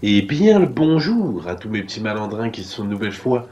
Et bien le bonjour à tous mes petits malandrins qui sont une nouvelle fois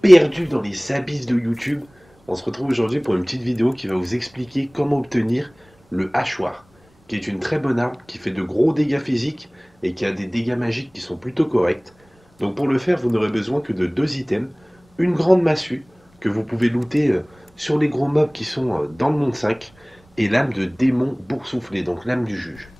perdus dans les abysses de YouTube. On se retrouve aujourd'hui pour une petite vidéo qui va vous expliquer comment obtenir le hachoir, qui est une très bonne arme qui fait de gros dégâts physiques et qui a des dégâts magiques qui sont plutôt corrects. Donc pour le faire, vous n'aurez besoin que de deux items, une grande massue que vous pouvez looter euh, sur les gros mobs qui sont euh, dans le monde 5 et l'âme de démon boursouflé, donc l'âme du juge.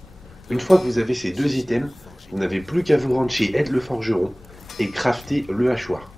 Une fois que vous avez ces deux items, vous n'avez plus qu'à vous rendre chez Ed le Forgeron et crafter le hachoir.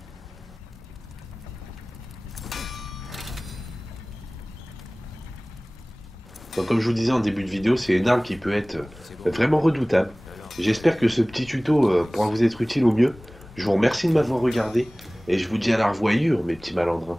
Donc, comme je vous disais en début de vidéo, c'est une arme qui peut être vraiment redoutable. J'espère que ce petit tuto euh, pourra vous être utile au mieux. Je vous remercie de m'avoir regardé et je vous dis à la revoyure mes petits malandrins.